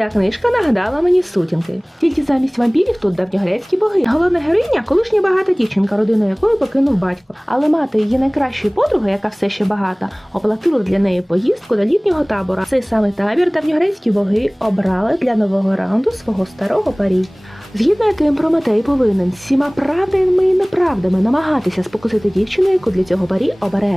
ця книжка нагадала мені сутінки. Тільки замість вампірів тут давньогрецькі боги. Головна героїня колишня багата дівчинка, родину якої покинув батько. Але мати її найкращої подруги, яка все ще багата, оплатила для неї поїздку до літнього табора. Цей самий табір давньогрецькі боги обрали для нового раунду свого старого парі. Згідно яким Прометей повинен всіма правдами і неправдами намагатися спокусити дівчину, яку для цього парі обере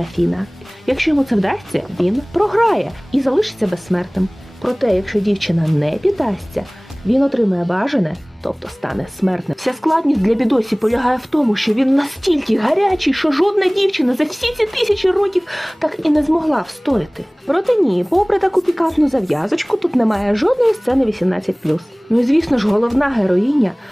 Афіна. Якщо йому це вдасться, він програє і залишиться безсмертним. Проте, якщо дівчина не піддасться, він отримає бажане, тобто стане смертним. Вся складність для бідосі полягає в тому, що він настільки гарячий, що жодна дівчина за всі ці тисячі років так і не змогла встояти. Проте ні, попри таку пікантну зав'язочку, тут немає жодної сцени 18+. Ну і звісно ж, головна героїня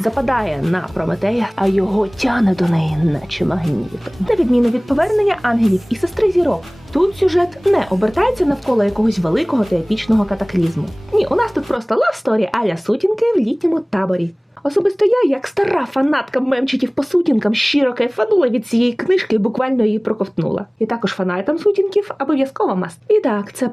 западає на Прометея, а його тяне до неї, наче магнітом. На відміну від повернення ангелів і сестри зірок. Тут сюжет не обертається навколо якогось великого та епічного катаклізму. Ні, у нас тут просто лав-сторі аля сутінки в літньому таборі. Особисто я, як стара фанатка мемчиків по сутінкам, щиро кайфанула від цієї книжки і буквально її проковтнула. І також фанатам сутінків обов'язково маст. І так, це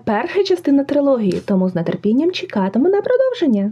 перша частина трилогії, тому з нетерпінням чекатиму на продовження.